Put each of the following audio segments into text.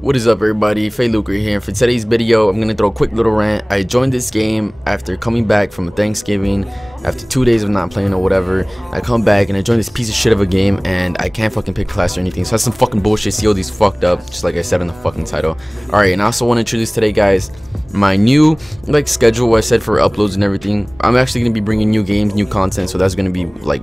What is up everybody, FAE Luker here for today's video I'm gonna throw a quick little rant. I joined this game after coming back from Thanksgiving after two days of not playing or whatever. I come back and I join this piece of shit of a game and I can't fucking pick class or anything so that's some fucking bullshit. COD's fucked up just like I said in the fucking title. Alright and I also want to introduce today guys my new like schedule I said for uploads and everything. I'm actually gonna be bringing new games, new content so that's gonna be like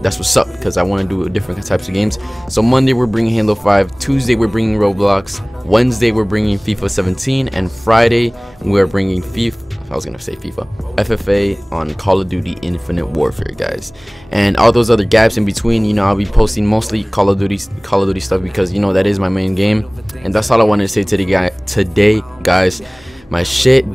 that's what's up because I want to do different types of games. So Monday we're bringing Halo 5, Tuesday we're bringing Roblox, Wednesday we're bringing FIFA 17, and Friday we're bringing FIFA. I was gonna say FIFA, FFA on Call of Duty Infinite Warfare, guys, and all those other gaps in between. You know, I'll be posting mostly Call of Duty, Call of Duty stuff because you know that is my main game, and that's all I wanted to say today, guy. Today, guys, my shit,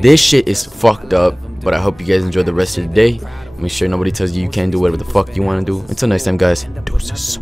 this shit is fucked up, but I hope you guys enjoy the rest of the day. Make sure nobody tells you you can't do whatever the fuck you want to do. Until next time, guys. Deuces.